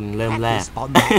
คุณเริ่มแรก Practice on that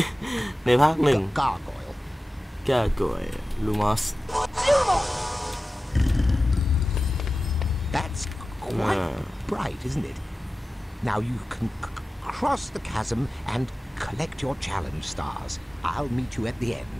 ในภาคหนึ่ง gargoyle. แก้กวยลูมอส That's quite Ah. bright, isn't it? Now you can c- cross the chasm and collect your challenge stars. I'll meet you at the end.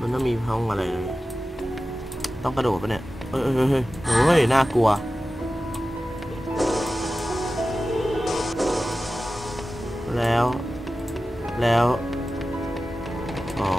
มันต้องมีห้องอะไรเลย ต้องกระโดดปะเนี่ยเอ้ยเอ้ยเอ้ยเอ้ยโอ้ยน่ากลัวแล้ว แล้ว อ๋อ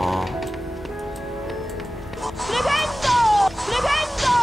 Flipendo! Flipendo!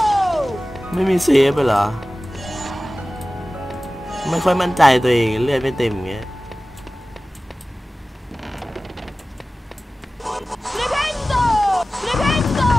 ไม่มีเซฟเลยเหรอ ไม่ค่อยมั่นใจตัวเองเลือดไม่เต็มอย่างเงี้ย Flipendo! Flipendo!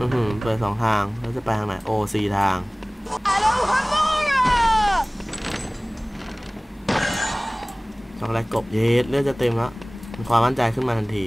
อือหือเปิดสองทาง แล้วจะไปทางไหน โอสี่ทาง Alohomora! ช็อกโก แลตกบเยสเลือดจะเต็มแล้วมีความมั่นใจขึ้นมาทันที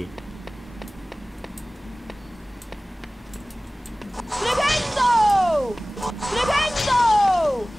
Flipendo! Flipendo!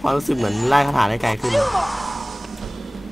ความรู้สึกเหมือนไล่คาถาได้ไกลขึ้น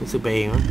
รู้สึกไปเองมั้ง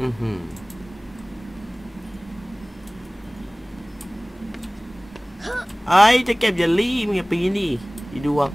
อือหือไอ้ยจะเก็บเยลลี่มึงอย่าปีนดิอีดวง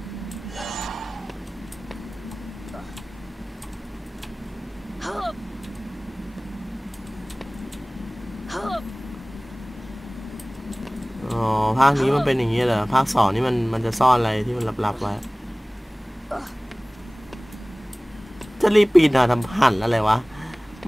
อ๋อ ภาคนี้มันเป็นอย่างนี้เหรอภาคสองนี่มันมันจะซ่อนอะไรที่มันลับๆไว้จะรีบปีนอะทำหันอะไรวะ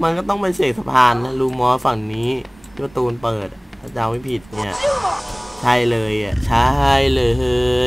มันก็ต้องไปเสกสะพานนะรูมอฝั่งนี้ที่ประตูนเปิดถ้าจำไม่ผิดเนี่ย ใช่เลยอะใช่เล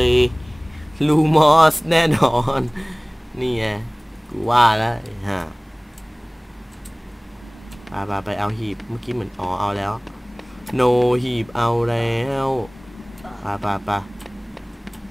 ยลูมอสแน่นอน นี่ไงกูว่าแล้วไอ้ห่าไปไปไปเอาหีบเมื่อกี้เหมือนอ๋อเอาแล้ว โนหีบเอาแล้ว ปไปไป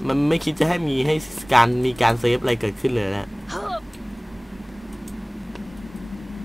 มันไม่คิดจะให้มีให้การมีการเซฟอะไรเกิดขึ้นเลยนะ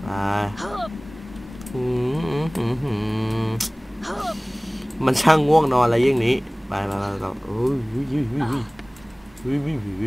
ไปหืมหืมหืมมันช่างง่วงนอนอะไรอย่างนี้ ไปไปไปไปโอ้ยวิววิววิววิววิว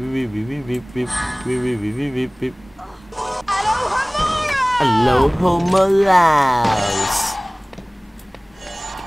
วิววิววิววิววิววิววิววิววิววิววิววิววิว Alohomora! ฮัลโหลโฮโมลาส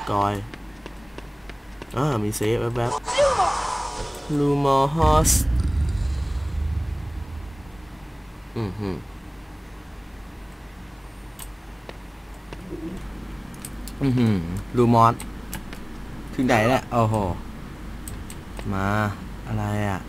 กอย อ่ามีเซฟแวบๆลูมอฮอสอืมหืมอืมหืมลูมอสถึงไหนแล้วโอ้โห มาอะไรอะ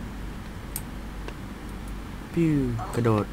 ปิ้ว กระโดด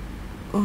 โอ้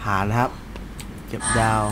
ผ่านครับ เก็บดาว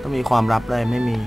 ต้องมีความลับเลยไม่มี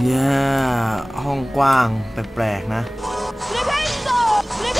เย้ห้องกว้างแปลกๆนะ Flipendo!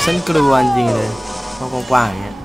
ฉันกลัวจริงเลยห้องกว้างๆอย่างเงี้ย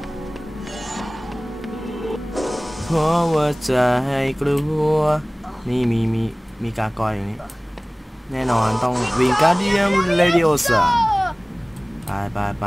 เพราะว่าใจกลัว นี่มีมีมีกากอยอย่างนี้ แน่นอนต้องวิงการเดียมเรดิโอสไปไปไป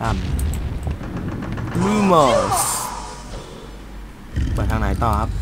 ตามลูมอสเปิดทางไหนต่อครับ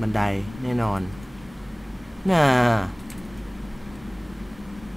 บันไดแน่นอน น่า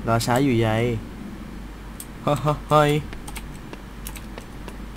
รอช้าอยู่ยเฮ้ยเฮ้ย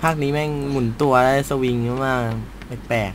ภาคนี้แม่งหมุนตัวได้สวิงมากแปลก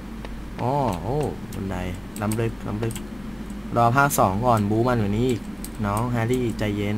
ๆอ๋อโอ้บันไดล้ำลึกล้ำลึก รอภาคสองก่อนบูมันกว่านี้อีก น้องแฮร์รี่ใจเย็น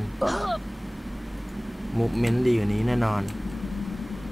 มูฟเมนต์ดีกว่านี้แน่นอน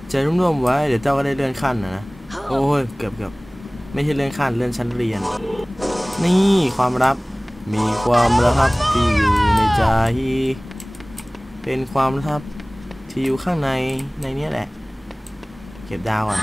ใจร่วมๆไว้ เดี๋ยวเจ้าก็ได้เลื่อนขั้นนะนะ โอ้ยเกือบเกือบ ไม่ใช่เลื่อนขั้นเลื่อนชั้นเรียน นี่ความลับมีความลับที่อยู่ในใจ เป็นความลับที่อยู่ข้างในในนี้แหละ เก็บดาวก่อน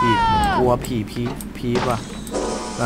ผีกลัวผีพีพีว่ะ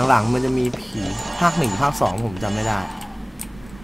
หลังๆมันจะมีผีภาคหนึ่งภาคสองผมจำไม่ได้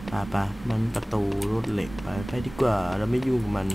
ไปไปมันประตูรถเหล็กไปไปดีกว่าเราไม่ยุ่งกับมัน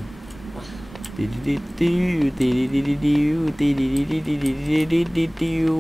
ตีดีดีดิวตีดีดีดีดิวตีดีดีดีดีดีดีดีดีดิว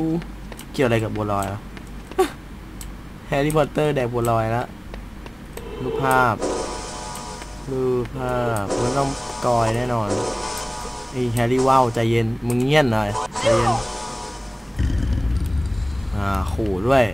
เกี่ยวอะไรกับบัวลอยวะแฮร์รี่พอตเตอร์แดกบัวลอยแล้วรูปภาพ รูปภาพมันต้องกอยแน่นอนไอ้แฮร์รี่ว้าวใจเย็นมึงเงียบหน่อยใจเย็นออ่าขู่ด้วย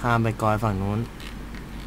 ข้ามไปกอยฝั่งนู้น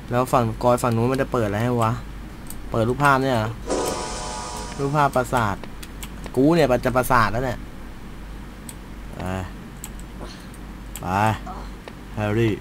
แล้วฝั่งกอยฝั่งนู้นมันจะเปิดอะไรให้วะ เปิดรูปภาพเนี่ยหรอรูปภาพปราสาท กูเนี่ยมันจะปราสาทแล้วเนี่ยไปไปแฮร์รี่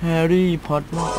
แฮร์รี่พอตเตอร์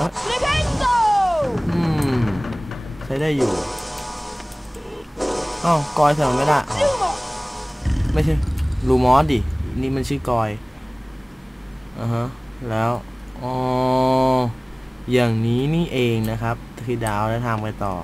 อืมใช้ได้อยู่อ้าวกอยใส่ไม่ได้ไม่ใช่ลูมอสดิ นี่มันชื่อกอยอ่าฮะ แล้ว อ๋อ อย่างนี้นี่เองนะครับ คือดาวและทางไปต่อ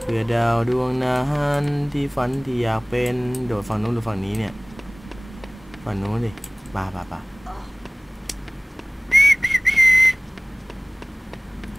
เพื่อดาวดวงนั้นที่ฝันที่อยากเป็นโดดฝั่งนู้นหรือฝั่งนี้เนี่ย ฝั่งนู้นดิป่าป่าป่า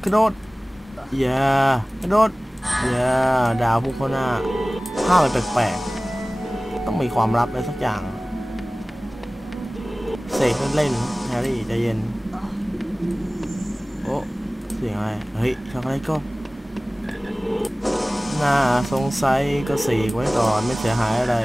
กระโดดอย่ากระโดดอย่าดาวพุ่งเข้าหน้าภาพมันแปลกๆต้องมีความลับอะไรสักอย่างเสกเล่นแฮร์รี่ใจเย็น เสียงอะไร เฮ้ยช็อกโกแลตก็น่าสงสัยก็สกไว้ก่อนไม่เสียหายอะไร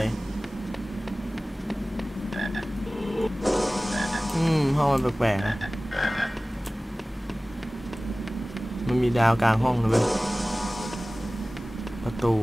อืม ห้องมันแปลกๆนะ มันมีดาวกลางห้องเว้ยประตู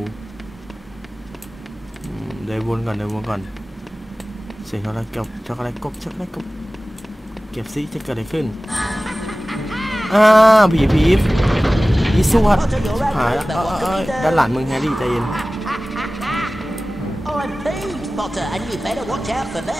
เดินวนก่อนเดินวนก่อน เสียงช็อกโกแลตกบช็อกโกแลตกบช็อกโกแลตกบเก็บซิจะเกิดอะไรขึ้น อ้าวผีผีอีสวัสดหายแล้วเอ้ยเอ้ยเอ้ยด้านหลังมึงแฮร์รี่ใจเย็น I'm Pete Potter, and you better watch out for me.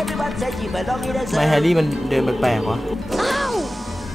Everyone says you belong in a ทำไมแฮร์ zoo. รี่มันเดินแปลกๆวะ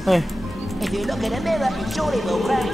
เฮ้ย If you look in a mirror, it surely will crack.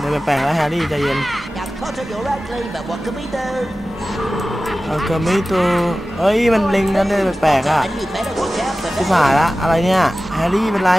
เดินแปลกๆแล้วแฮร์รี่ใจเย็น Young Potter, you're ugly, but what can we do? เอาเกไม่ตัวเอ้ยมันเล็งนั้นเดินแปลกๆอะ And you better watch out for ชิบ me. หายละอะไรเนี่ยแฮร์รี่เป็นไร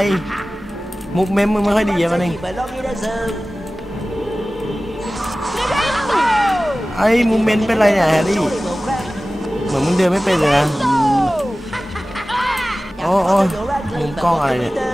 มุกเมมมึงไม่ค่อยดีอะ Everyone มันเอง says you belong in a zoo. Flipendo! ไอ้มูเมนต์เป็นไรเนี่ยแฮร์รี่ Surely will crack. เหมือนมึงเดินไม่เป็นเลยนะ Flipendo! Oh, Young oh, Potter, you're ugly, mùng but con what này can we nè. do?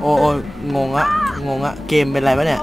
โอ้โอ้งงอะงงอะเกมเป็นไรวะเนี่ย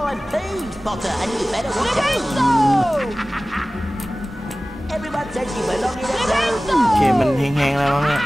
a zoo. เกมมันแห้งๆอะไรบ้งเนี่ย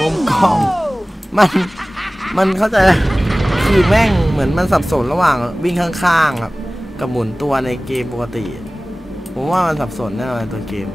มุมกล้องมันมันเข้าใจคือแม่งเหมือนมันสับสนระหว่างวิ่งข้างๆกับกับหมุนตัวในเกมปกติ ผมว่ามันสับสนแน่นอนในตัวเกม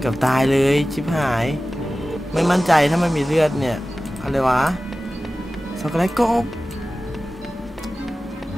เกือบตายเลยชิบหาย ไม่มั่นใจถ้ามันมีเลือดเนี่ยอะไรวะช็อกโกแลตกบ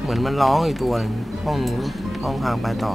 เหมือนมันร้องอีกตัวนึงห้องนู้น ห้องทางไปต่อ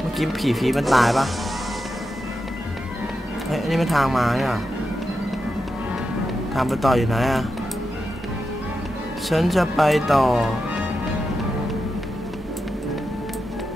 เมื่อกี้ผีผีมันตายปะเฮ้ย อันนี้เป็นทางมาเนี่ยทางไปต่ออยู่ไหนอะฉันจะไปต่อ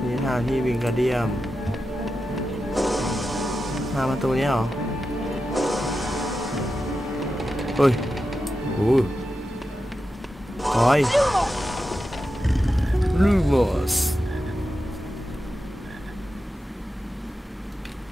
นี่ทางที่วิงการเดียม ทางประตูนี้เหรอเฮ้ยโอ้ยคอย ลูมอส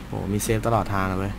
โอ้มี save ตลอดทางเลยเว้ย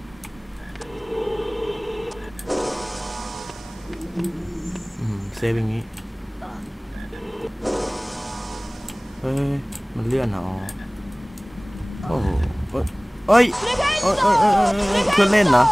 อืม save อย่างนี้เฮ้ย มันเลื่อนเหรอโอ้โหเอ้ยเอ้ยเอ้ยเอ้ยเอ้ยเอ้ยเอ้ยเพื่อนเล่นเหรอ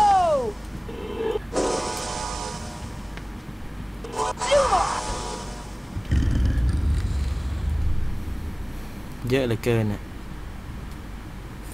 เยอะเหลือเกินเนี่ย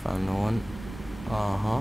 ฝั่งโน้นอ๋อฮะ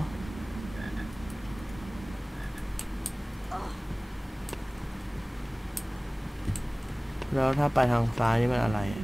แล้วถ้าไปทางซ้ายนี่มันอะไรอะ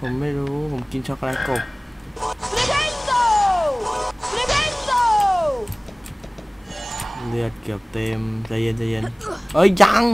ผมไม่รู้ ผมกินช็อกโกแลตกบ Flipendo! Flipendo! เลือดเกือบเต็ม ใจเย็นใจเย็น เอ้ย ยัง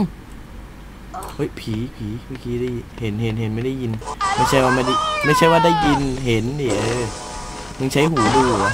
เฮ้ยผีผีเมื่อกี้ได้เห็นเห็นเห็นไม่ได้ยิน ไม่ใช่ว่าไม่ได้ไม่ใช่ว่าได้ยินเห็นดิเออมึงใช้หูดูเหรอ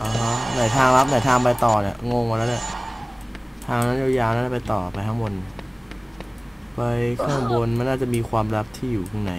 อ๋อฮะไหนทางลับไหนทางไปต่อเนี่ยงงมาแล้วเนี่ยทางนั้นยาวๆนั้นไปต่อไปข้างบน ไปข้างบนมันน่าจะมีความลับที่อยู่ข้างใน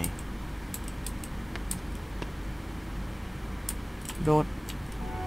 โดด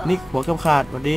นิกหัวกับขาดสวัสดี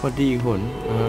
พอดีผลเออ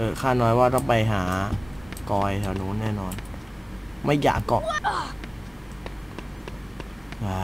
ออข้าน้อยว่าต้องไปหากอยแถวนู้นแน่นอน ไม่อยากเกาะอ่า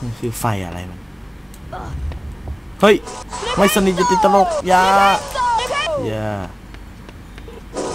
มันคือไฟอะไรมัน เฮ้ย ไม่สนิทจะติดตลกยายา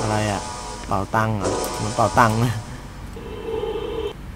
อะไรอะ่ะ เป่าตังค์อะมันเป่าตังค์นะ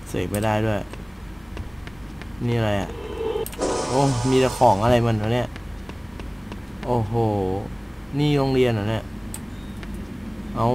เสกไม่ได้ด้วย นี่อะไรอะ่ะ อ้มีแต่ของอะไรมันวะเนี่ย โอ้โห นี่โรงเรียนเหรอเนี่ย เอา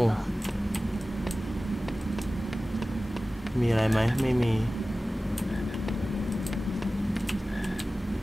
มีอะไรไหมไม่มี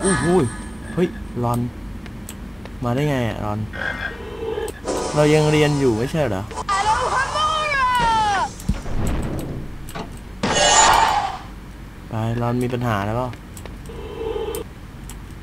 อู้หูเฮ้ยรอน มาได้ไงอะรอน เรายังเรียนอยู่ไม่ใช่เหรอไปรอนมีปัญหาแล้วเปล่า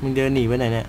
มึงเดินหนีไปไหนเนี่ย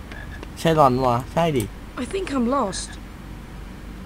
ใช่รอนวะใช่ดิ I think I'm lost.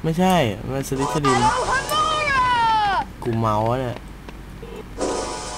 ไม่ใช่ มันสลิสลินกูเมาอะเนี่ย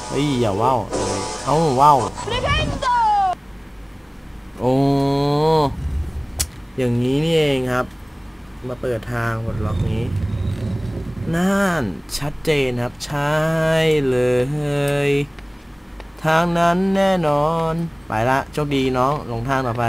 เฮ้ยอย่าว่าวเออเอ้าว่าว Flipendo! โอ้อย่างนี้นี่เองครับ มาเปิดทางปลดล็อกนี้น่านชัดเจนครับ ใช่เลย ทางนั้นแน่นอน ไปละโชคดีน้องลงทางต่อไป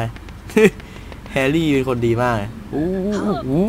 แฮร์รี่เป็นคนดีมากอู้หูอู้หู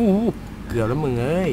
เกือบแล้วมึงเอ้ย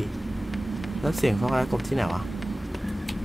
แล้วเสียงเขาอะไรกบที่ไหนวะ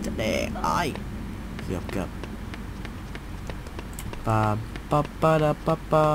จะแดกอ้อยเกือบเกือบปาปาปาดาปาปา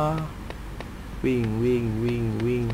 วิ่งวิ่งวิ่งวิ่ง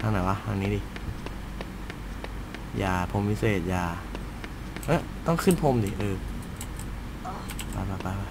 ทางไหนวะทางนี้ดิยาพรมวิเศษยาเอ๊ะต้องขึ้นพรมดิเออ ไปไป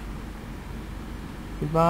ขึ้นไป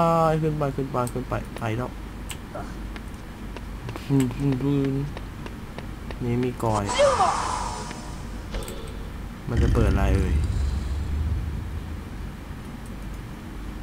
ขึ้นไปขึ้นไปขึ้นไปไปแล้วบึ้นบึ้นบึ้นนี่มีกอย มันจะเปิดอะไรเอ่ย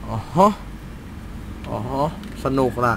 อ๋อฮะอ๋อฮะสนุกละ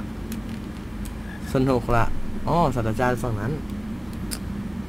สนุกละอ๋อศาสตราจารย์ฝั่งนั้น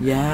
ย่า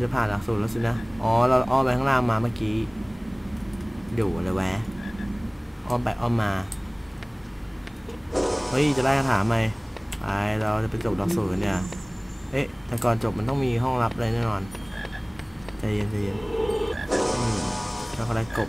จะผ่านหลักสูตรแล้วสินะ อ๋อ เราอ้อมไปข้างล่างมาเมื่อกี้ดูอะไรแวะ อ้อมไปอ้อมมา เฮ้ย จะได้คาถาไหมไปเราจะไปจบหลักสูตรกันเนี่ย เอ๊ะ แต่ก่อนจบมันต้องมีห้องลับอะไรแน่นอน ใจเย็นใจเย็นอืมแล้วก็ได้กบ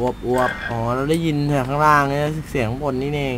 วบวบอ๋อ เราได้ยินแถวข้างล่างเนี่ยเสียงบนนี่เอง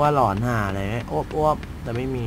ว่าหลอนหาอะไรไหมอวบอวบแต่ไม่มี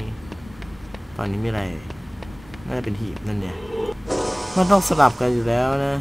ตอนนี้มีอะไร น่าจะเป็นหีบนั่นเนี่ย มันต้องสลับกันอยู่แล้วนะ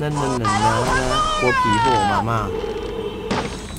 นั่นนั่นนั่นนะนะกลัวผีโผล่มามาก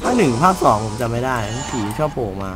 ภาคหนึ่งภาคสองผมจำไม่ได้ ผีชอบโผล่มา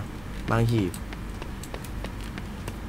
บางหีบ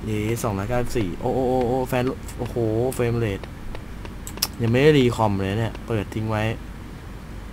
เย้สองร้อยเก้าสิบสี่โอ้โอ้โอ้โอ้แฟนโอ้โหเฟรมเรทยังไม่ได้รีคอมเลยเนี่ย เปิดทิ้งไว้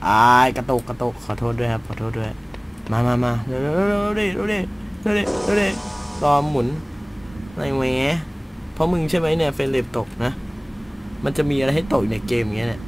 อายกระตุกกระตุกขอโทษด้วยครับ ขอโทษด้วย มามามาเร็วเร็วเร็วเร็วดิเร็วดิเร็วเร็วดิรอหมุนอะไรแหมเพราะมึงใช่ไหมเนี่ยเฟรมเรทตกนะ มันจะมีอะไรให้ตกในเกมอย่างเงี้ยเนี่ย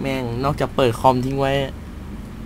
แม่งนอกจากเปิดคอมทิ้งไว้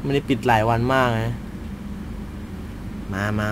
ไม่ได้ปิดหลายวันมากนะมามา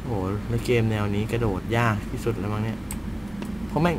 โอ้โหแล้วเกมแนวนี้กระโดดยากที่สุดแล้วมั้งเนี่ยเพราะแม่ง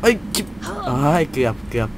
เอ้ยจิบเอ้ยเกือบเกือบ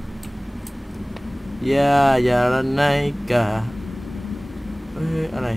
อย่าอย่าละไนกะเอ้ยอะไร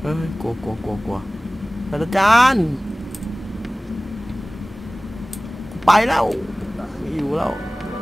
เอ้ยกลัวกลัวกลัวกลัวศาจารย์ไปแล้วไม่อยู่แล้ว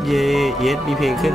เย่เยสมีเพลงขึ้น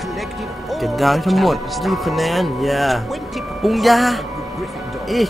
Collected all เก็บดาวทั้งหมด challenge ยี่คะแนนอย่า20ปุงยา of Gryffindor. อี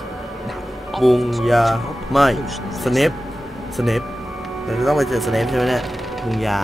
Now, ปุงยา opposite help ไม่ potions สเนปสเนปเราจะต้องไปเจอสเนปใช่ไหมเนี่ยปุงยา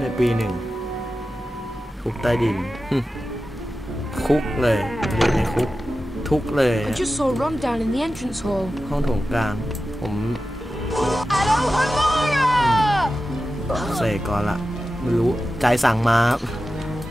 ในปีหนึ่งคุกใต้ดินหึคุกเลยเรียนในคุกทุกเลย I just saw Ron down in the entrance hall. ห้องโถงกลาง ผมเสกก่อนละ ไม่รู้ใจสั่งมา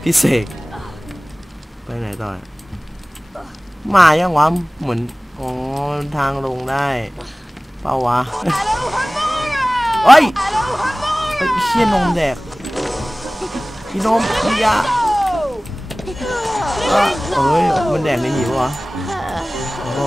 พี่เสกไปไหนต่อ มายังวะเหมือนอ๋อทางลงได้เปล่าวะเฮ้ยไอ้เคี้ยนมแดกพี่นมพี่ยาเอ้ยมันแดกในหิววะโอ้โห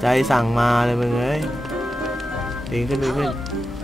ใจสั่งมาเลยมึงเอ้ยดีขึ้นดีขึ้นอือหือ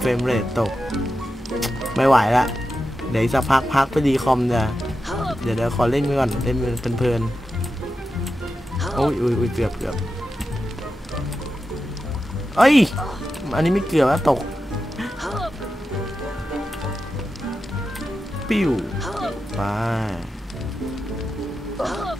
เฟรมเรทตก ไม่ไหวละ เดี๋ยวอีกสักพักพักไปดีคอมจะเดี๋ยวเดี๋ยวขอเล่นไปก่อนเล่นเป็นเพลินๆโอ้ยอุ้ยอุ้ยเกือบเกือบเอ้ย อันนี้ไม่เกือบแล้วตก ปิ้วไป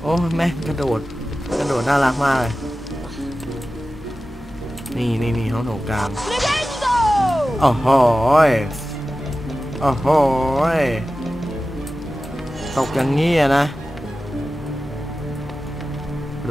โอ้แม่งกระโดด กระโดดน่ารักมากเลย นี่นี่นี่ห้องโถงกลาง Flipendo! โอ้โหยโอ้โหยตกอย่างนี้อะนะ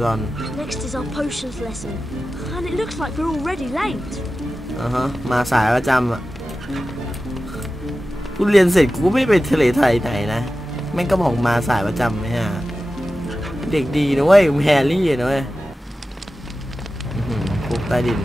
รอน Next is our potions lesson. And it looks like we're already late. อ่าฮะมาสายประจำอะกูเรียนเสร็จกูก็ไม่ไปทะเลไทยไหนนะแม่งก็บอกมาสายประจำไหมฮะเด็กดีนะเว้ยแฮร์รี่นะเว้ยอื้อหือคุกใต้ดิน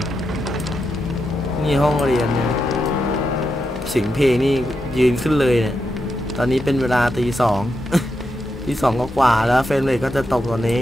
นี่ห้องเรียนเนี่ย เสียงเพลงนี่ยืนขึ้นเลยเนี่ย ตอนนี้เป็นเวลาตีสองตีสองก็กว่าๆแล้วเฟรมเลยก็จะตกตอนนี้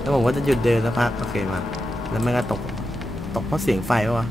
แล้วผมก็จะหยุดเดินสักพักโอเคมา แล้วแม่งก็ตก ตกเพราะเสียงไฟปะวะ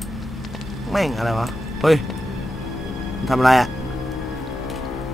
แม่งอะไรวะ เฮ้ยมันทำอะไรอะ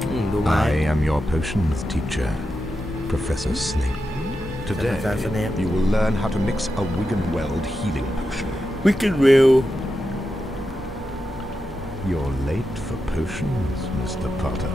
อืมดูไม้ I am your potions teacher, Professor Snape. Today, Professor Snape. you will learn how to mix a Wiggenweld healing potion. วิกเกนเวล You're late for potions, Mr. Potter.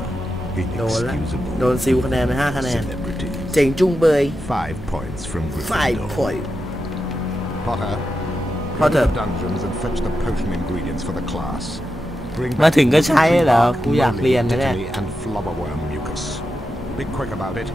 โดนละ Inexcusable. โดนซิลคะแนนไปห้าคะแนน Celebrities. เจ๋งจุงเบย Five points from ไฟ Gryffindor. พอย Potter, Potter. go to the dungeons and fetch the potion ingredients for the class. Bring มา back ถึงก็ใช้เหรอ Bark, กูอยากเรียนนะเนี่ย Dittany, and Flubberworm mucus. Be quick about it,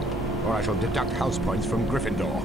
or I shall deduct house points from Gryffindor.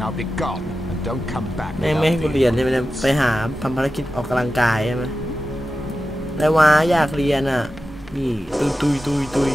Now be gone, and don't come back แม่งไม่ให้ without กู the เรียนใช่ไหมเนี่ยไปหาทำภารกิจออกกำลังกายใช่ไหม แล้ววะอยากเรียนอะ นี่ตุยตุยตุยตุย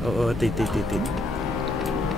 เออเออติดติดติดติด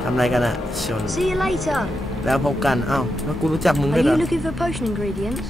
ทำอะไรกันอะชน See you later. แล้วพบกันอ้าวแล้วกูรู้จักมึง Are ด้วยเหร you อ looking for potion ingredients?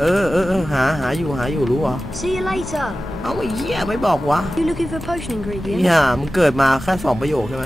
เออเออเออหาหาอยู่หาอยู่รู้เหรอ See you later. เอ้าไอ้เหี้ยไม่บอกวะ You looking for potion นี่ ingredients? ฮะมึงเกิดมาแค่สองประโยคใช่ไหม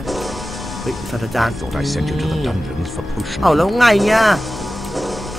เฮ้ยศาสตราจาร I ย์ thought I sent you to the dungeons for potions. เอาแล้วไงเนี่ย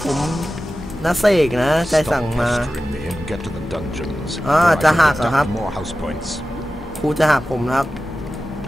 ผมนัเสกนะใจสั่ง Stop มา pestering me and get to the dungeons. Ah, or I shall Jahak, deduct Jahak. more house points. ครูจะหักผมนะครับ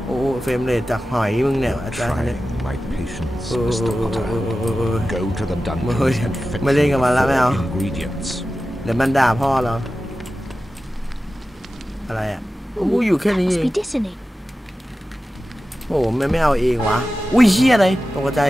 โอ้เฟรมเรทจากหอยมึงเนี่ยอาจารย์คนนี้ Trying my patience, เออ Mr. เออเออ Potter. เออเออเออ Go to the dungeons Ôi, and fetch mày lên the cả mà làm four nào? ingredients. เดี๋ยวมันด่าพ่อเราอะไรอะกูอยู่แค่นี้เอง Dissony. โอ้โหมันไม่เอาเองวะ อุ้ยเฮียอะไรตกใจ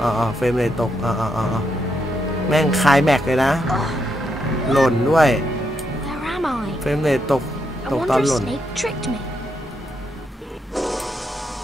อ่าอ่าเฟรมเรทตกอ่าอ่าอ่าอ่าแม่งคลายแม็กเลยนะ หล่นด้วย Where am I? เฟรมเรทตก I ตกตอน wonder ห if ล่น Snape tricked me.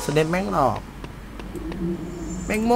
สเนปแม่งหลอกแม่งโม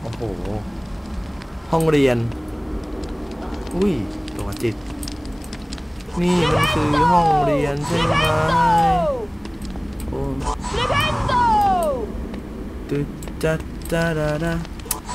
โอ้โห ห้องเรียน อุ้ย ตัวจิต นี่มันคือห้องเรียนใช่ไหมโอ้ Flipendo! ตึ๊ดจัดจ้าดาดา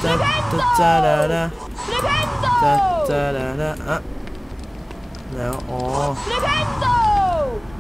จัดจัดจ้าดาดา จัด Flipendo! จ้าดาดาอะแล้วอ๋อ Flipendo!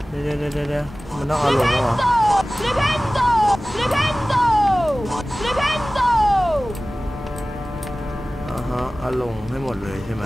เดี๋ยวเดี๋ยวเดี๋ยวเดี๋ยวมันต้องเอาลงแล้วเหรอ Flipendo! Flipendo! Flipendo! อ่าฮะเอาลงให้หมดเลยใช่ไหม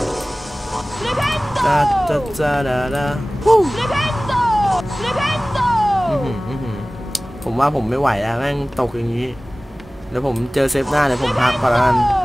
Flipendo! จ้าจ้าจ้าดาดา Flipendo! Flipendo! อื้อหืออื้อหือผมว่าผมไม่ไหวแล้วแม่งตกอย่างนี้เดี๋ยวผมเจอเซฟหน้าเดี๋ยวผมพักก่อนแล้วกัน Flipendo!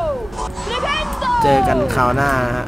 เจอกันคราวหน้านะฮะ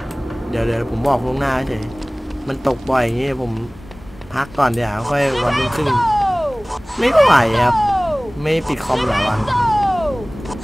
เดี๋ยวเดี๋ยวผมบอกล่วงหน้าเฉยมันตกบ่อยอย่างนี้ผมพักก่อนเดี๋ยวค่อยวันรุ่งขึ้น ไม่ไหวครับ ไม่ปิดคอมหลายวัน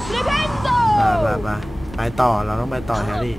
Flipendo! ไปไปไปไปต่อเราต้องไปต่อแฮร์รี่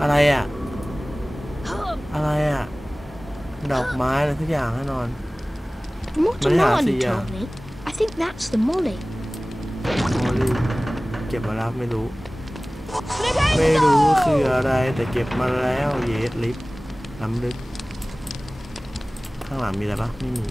อะไรอะ อะไรอะ ดอกไม้อะไรทุกอย่างแน่นอน What Mà nó hả Hermione thì, à, told me. I think that's the molly. โมลีเก็บมาแล้วไม่รู้ ไม่รู้คืออะไรแต่เก็บมาแล้วเยสลิฟต์ล้ำลึก ข้างหลังมีอะไรปะไม่มี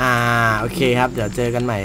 อ่า โอเคครับ เดี๋ยวเจอกันใหม่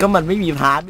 ก็มันไม่มีพาร์ท